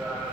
Yeah.